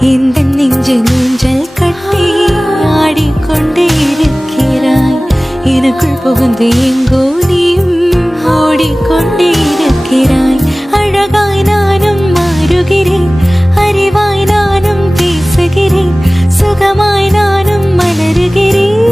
இந்த நெஞ்சு நெஞ்சல் கட்டி ஆடிக்கொண்டே இருக்கிறாய். எனக்குள் புகுந்து எங்கோ நீயும் ஓடிக்கொண்டே இருக்கிறாய். அழகாய் நானும் மாறுகிறேன். அறிவாய் நானும் பேசுகிறேன். சுகமாய் நானும் மலருகிறேன்.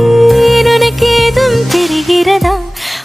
உனக்கு ஏதும் தெரிகிறதா?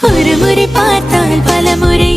ஒரு முறை பார்த்தால் பல முறை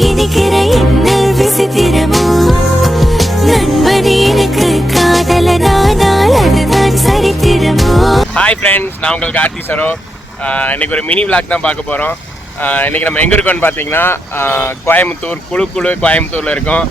ஹாய் ஃப்ரெண்ட்ஸ் நான் உங்களுக்கு ஆர்த்தி சரோ. இன்றைக்கி ஒரு மினி விளாக் தான் பார்க்க போகிறோம் இன்னைக்கு நம்ம எங்கே இருக்கோம்னு பார்த்தீங்கன்னா கோயம்புத்தூர் குழு குழு கோயம்புத்தூரில் இருக்கோம்.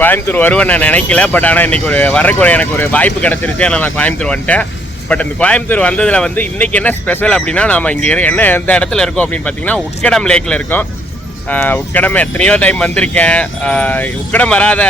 கோயம்புத்தூர் வருவேன் நான் நினைக்கல பட் ஆனால் இன்றைக்கி ஒரு வரக்குற எனக்கு ஒரு வாய்ப்பு கிடச்சிருச்சு. ஆனால் நான் கோயம்புத்தூர் வந்துட்டேன். பட் இந்த கோயம்புத்தூர் வந்ததில் வந்து இன்றைக்கி என்ன ஸ்பெஷல் அப்படின்னா நம்ம இங்கே என்ன எந்த இடத்துல இருக்கோம் அப்படின்னு பார்த்தீங்கன்னா உட்கடம் லேக்கில் இருக்கோம். உக்கடம் எத்தனையோ டைம் வந்திருக்கேன். உக்கடம் வராத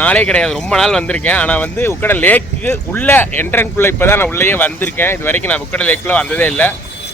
நாளே கிடையாது. ரொம்ப நாள் வந்திருக்கேன். ஆனால் வந்து உக்கடம் லேக்கு உள்ள என்ட்ரன்ஸ்குள்ளே இப்போ தான் நான் உள்ளேயே வந்திருக்கேன். இது வரைக்கும் நான் உக்கடம் லேக்குள்ளே வந்ததே இல்லை.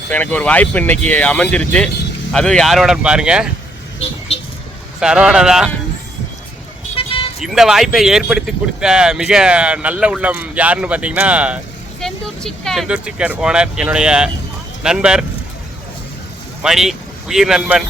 ஸோ எனக்கு ஒரு வாய்ப்பு இன்னைக்கு அமைஞ்சிருச்சு. அதுவும் யாரோட பாருங்க. சரோட தான். இந்த வாய்ப்பை ஏற்படுத்தி கொடுத்த மிக நல்ல உள்ளம் யாருன்னு பார்த்தீங்கன்னா செந்தூர் சிக்கர். ஓனர் என்னுடைய நண்பர் மணி. உயிர் நண்பன்.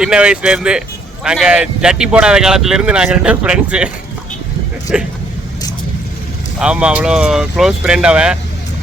சின்ன வயசுல இருந்து நாங்க ஜட்டி போடாத காலத்துல இருந்து நாங்க ரெண்டு ஃப்ரெண்ட்ஸு ஆமா அவ்வளோ க்ளோஸ் ஃப்ரெண்ட் அவன்.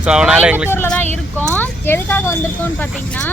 ஸோ அவனால எங்களுக்கு தான் இருக்கோம். எதுக்காக வந்திருக்கோம்னு பார்த்தீங்கன்னா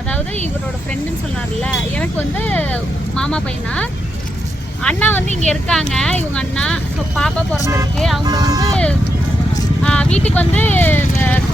அதாவது இவரோட ஃப்ரெண்டுன்னு சொன்னார்ல. எனக்கு வந்து மாமா பையனா அண்ணா வந்து இங்கே இருக்காங்க. இவங்க அண்ணா ஸோ பாப்பா பிறந்திருக்கு. அவங்க வந்து வீட்டுக்கு வந்து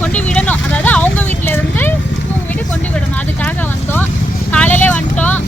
கொண்டு விடணும். அதாவது அவங்க வீட்டில் இருந்து இவங்க வீட்டுக்கு கொண்டு விடணும். அதுக்காக வந்தோம். காலையிலே வந்துட்டோம்.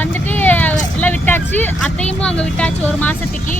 வந்துட்டு எல்லாம் விட்டாச்சு. அத்தையும் அங்கே விட்டாச்சு ஒரு மாதத்துக்கு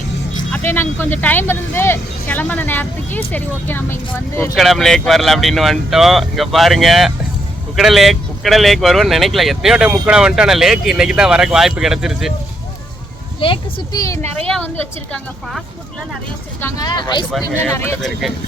அப்படியே நாங்கள் கொஞ்சம் டைம் இருந்து கிளம்புன நேரத்துக்கு சரி ஓகே நம்ம இங்கே வந்து உக்கடம் லேக் வரல அப்படின்னு வந்துட்டோம். இங்க பாருங்க. உக்கட லேக் உக்கட லேக் வருவோம்னு நினைக்கல. எத்தனையோ டைம் உக்கடம் வந்துட்டோம். ஆனால் லேக் இன்னைக்கு தான் வரக்கு வாய்ப்பு கிடைச்சிருச்சு. லேக்கு சுற்றி நிறைய வந்து வச்சிருக்காங்க. ஃபாஸ்ட் ஃபுட்லாம் நிறைய வச்சிருக்காங்க. ஐஸ்கிரீம்லாம் நிறைய வச்சிருக்காங்க.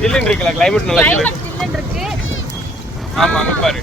ஜில்லுன்னு இருக்குல்ல கிளைமேட் நல்லா கிளைமேட் சில்லுன்னு இருக்கு. ஆமா அங்க பாரு.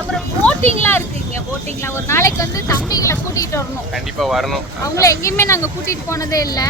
அப்புறம் போட்டிங்லாம் இருக்கு இங்கே போட்டிங்லாம் ஒரு நாளைக்கு வந்து தம்பிகளை கூட்டிகிட்டு வரணும். கண்டிப்பா வரணும். அவங்கள எங்கேயுமே நாங்கள் கூட்டிகிட்டு போனதே இல்லை.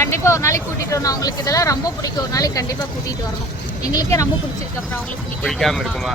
கண்டிப்பாக ஒரு நாளைக்கு கூட்டிகிட்டு வரணும். அவங்களுக்கு இதெல்லாம் ரொம்ப பிடிக்கும். ஒரு நாளைக்கு கண்டிப்பாக கூட்டிகிட்டு வரணும். எங்களுக்கே ரொம்ப பிடிச்சிருக்கு. அப்புறம் அவங்களுக்கு பிடிக்காம இருக்குமா?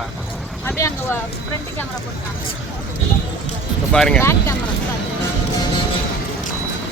அப்படியே அங்கே ஃப்ரண்ட் கேமரா போட்டாங்க இப்போ பாருங்க. பேக் கேமரா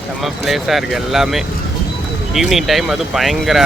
செம்ம பிளேஸாக இருக்குது எல்லாமே. ஈவினிங் டைம் அதுவும் பயங்கர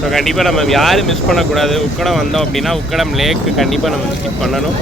ஸோ கண்டிப்பாக நம்ம யாரும் மிஸ் பண்ணக்கூடாது. உக்கடம் வந்தோம் அப்படின்னா உக்கடம் லேக்கு கண்டிப்பாக நம்ம விசிட் பண்ணணும்.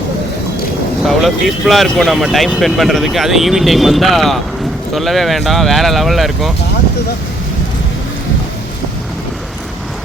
ஸோ அவ்வளோ பீஸ்ஃபுல்லாக இருக்கும் நம்ம டைம் ஸ்பெண்ட் பண்ணுறதுக்கு அதுவும் ஈவினிங் டைம் வந்தால் சொல்லவே வேண்டாம். வேறு லெவலில் இருக்கும்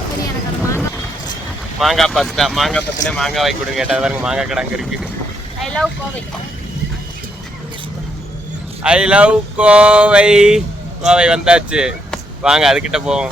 சரி எனக்கு அந்த மாங்காய் மாங்காய் பத்து மாங்காய் பத்துனே மாங்காய் வாங்கி கொடுங்க. கேட்டால் பாருங்க மாங்காய் கடை அங்கே இருக்குது I love Kovai. I love Kovai. Kovai வந்தாச்சு. வாங்க அதுக்கிட்ட போவோம்.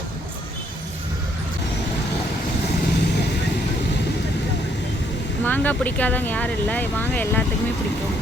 மாங்காய் பிடிக்காதவங்க யாரும் இல்லை. மாங்காய் எல்லாத்துக்குமே பிடிக்கும்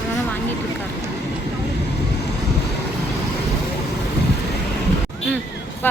அதனால் வாங்கிட்டு இருக்காரு ம் வா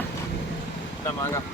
இந்த மாங்காய்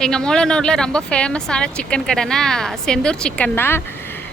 எங்கள் மூலனூரில் ரொம்ப ஃபேமஸான சிக்கன் கடைனா செந்தூர் சிக்கன் தான்.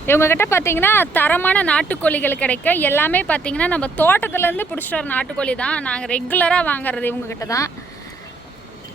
இவங்கக்கிட்ட பார்த்தீங்கன்னா தரமான நாட்டுக்கோழிகள் கிடைக்க எல்லாமே பார்த்தீங்கன்னா நம்ம தோட்டத்துலேருந்து பிடிச்சிட்டு வர நாட்டுக்கோழி தான். நாங்கள் ரெகுலராக வாங்குறது இவங்கக்கிட்ட தான்.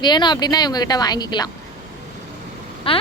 வேணும் அப்படின்னா இவங்கக்கிட்ட வாங்கிக்கலாம். ஆ?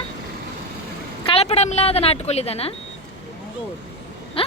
கலப்படம் இல்லாத நாட்டுக்கோழி தானே? ஆ?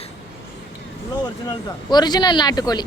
ஒரிஜினல் நாட்டுக்கோழி.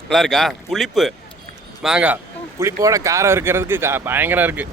நல்லா இருக்கா? புளிப்பு. மாங்காய் புளிப்போட காரம் இருக்கிறதுக்கு கா- பயங்கரம் இருக்கு.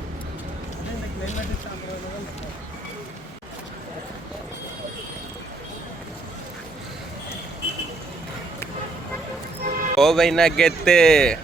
கோவைனா கெத்து.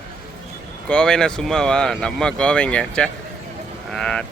கோவைனா சும்மாவா? நம்ம கோவைங்க. சே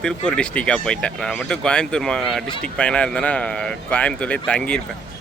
திருப்பூர் டிஸ்ட்ரிக்டாக போயிட்டேன். நான் மட்டும் கோயம்புத்தூர் மா டிஸ்ட்ரிக் பையனாக இருந்தேன்னா கோயம்புத்தூர்லேயே தங்கியிருப்பேன்.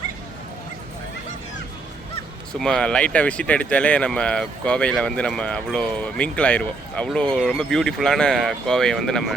சும்மா லைட்டாக விசிட் அடித்தாலே நம்ம கோவையில் வந்து நம்ம அவ்வளோ மிங்கிள் ஆயிடுவோம் அவ்வளோ ரொம்ப பியூட்டிஃபுல்லான கோவையை வந்து நம்ம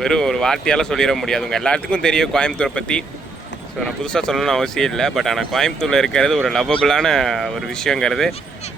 வெறும் ஒரு வார்த்தையால் சொல்லிட முடியாது. உங்கள் எல்லாத்துக்கும் தெரியும் கோயம்புத்தூரை பற்றி ஸோ நான் புதுசாக சொல்லணும்னு அவசியம் இல்லை. பட் ஆனால் கோயம்புத்தூரில் இருக்கிறது ஒரு லவ்வபிளான ஒரு விஷயங்கிறது.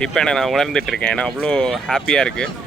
இப்போ எனக்கு நான் உணர்ந்துட்டு இருக்கேன். ஏன்னா அவ்வளோ ஹாப்பியாக இருக்குது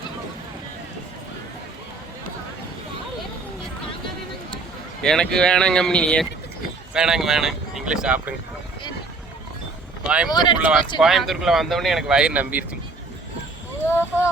எனக்கு வேணாங்க நீ வேணாங்க வேணாங்க. நீங்களே சாப்பிடுங்க. கோயம்புத்தூருக்குள்ள வ- கோயம்புத்தூருக்குள்ள வந்தவொடனே எனக்கு வயிறு நம்பிருச்சு ஓஹோ.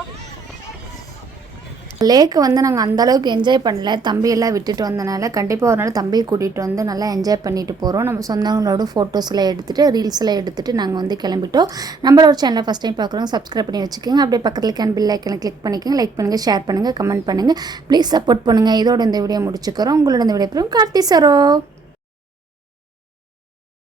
லேக்கு வந்து நாங்கள் அந்த அளவுக்கு என்ஜாய் பண்ணல. தம்பி எல்லாம் விட்டுட்டு வந்தனால கண்டிப்பாக ஒரு நாள் தம்பியை கூட்டிகிட்டு வந்து நல்லா என்ஜாய் பண்ணிட்டு போகிறோம் நம்ம சொந்தங்களோட ஃபோட்டோஸ்லாம் எடுத்துகிட்டு ரீல்ஸ்லாம் எடுத்துகிட்டு நாங்கள் வந்து கிளம்பிட்டோம். நம்மளோட சேனலை ஃபஸ்ட் டைம் பார்க்குறோம் சப்ஸ்கிரைப் பண்ணி வச்சுக்கோங்க. அப்படியே பக்கத்தில் கேன் பில் ஐக்கனை கிளிக் பண்ணிக்கோங்க. லைக் பண்ணுங்கள் ஷேர் பண்ணுங்கள் கமெண்ட் பண்ணுங்கள் ப்ளீஸ் சப்போர்ட் பண்ணுங்கள் இதோட இந்த வீடியோ முடிச்சுக்கிறோம். உங்களோட இந்த வீடியோ அப்புறம் கார்த்தி சரோ.